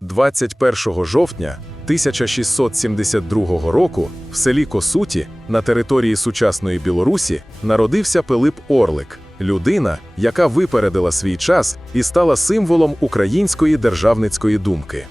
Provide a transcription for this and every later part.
21 жовтня 1672 року в селі Косуті на території сучасної Білорусі народився Пилип Орлик, людина, яка випередила свій час і стала символом української державницької думки.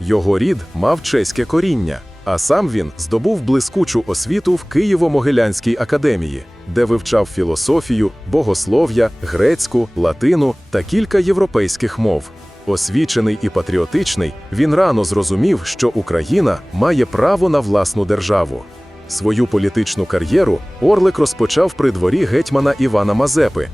Його рід мав чеське коріння, а сам він здобув блискучу освіту в Києво-Могилянській академії, де вивчав філософію, богослов'я, грецьку, латину та кілька європейських мов. Освічений і патріотичний, він рано зрозумів, що Україна має право на власну державу. Свою політичну кар'єру Орлик розпочав при дворі гетьмана Івана Мазепи,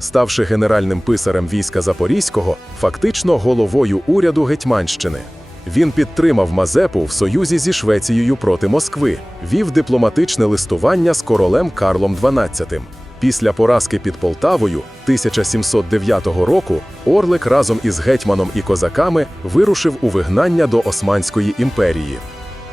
ставши генеральним писарем війська Запорізького, фактично головою уряду Гетьманщини. Він підтримав Мазепу в союзі зі Швецією проти Москви, вів дипломатичне листування з королем Карлом XII. Після поразки під Полтавою 1709 року Орлик разом із гетьманом і козаками вирушив у вигнання до Османської імперії.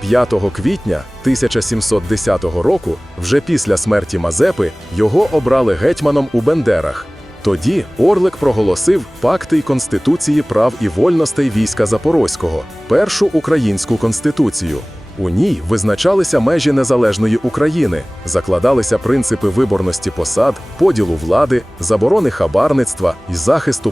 5 квітня 1710 року, вже після смерті Мазепи, його обрали гетьманом у Бендерах. Тоді Орлик проголосив пакти й конституції прав і вольностей війська Запорозького, першу українську конституцію. У ній визначалися межі незалежної України, закладалися принципи виборності посад, поділу влади, заборони хабарництва і захисту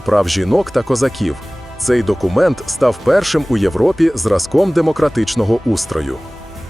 прав жінок та козаків. Цей документ став першим у Європі зразком демократичного устрою.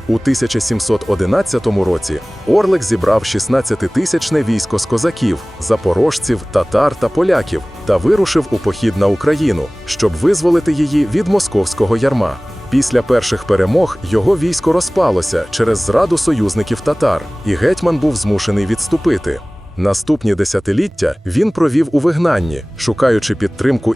У 1711 році Орлик зібрав 16-тисячне військо з козаків, запорожців, татар та поляків та вирушив у похід на Україну, щоб визволити її від московського ярма. Після перших перемог його військо розпалося через зраду союзників татар, і гетьман був змушений відступити. Наступні десятиліття він провів у вигнанні, шукаючи підтримку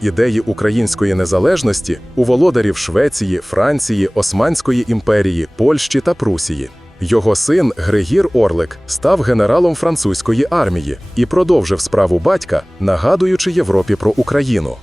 ідеї української незалежності у володарів Швеції, Франції, Османської імперії, Польщі та Прусії. Його син Григір Орлик став генералом французької армії і продовжив справу батька, нагадуючи Європі про Україну.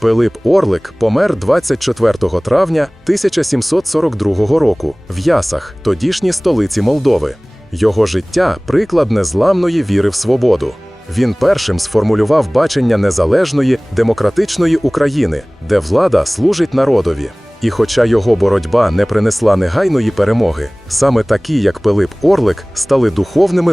Пилип Орлик помер 24 травня 1742 року в Ясах, тодішній столиці Молдови. Його життя приклад незламної віри в свободу. Він першим сформулював бачення незалежної, демократичної України, де влада служить народові. І хоча його боротьба не принесла негайної перемоги, саме такі, як Пилип Орлик, стали духовними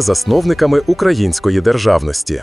засновниками української державності.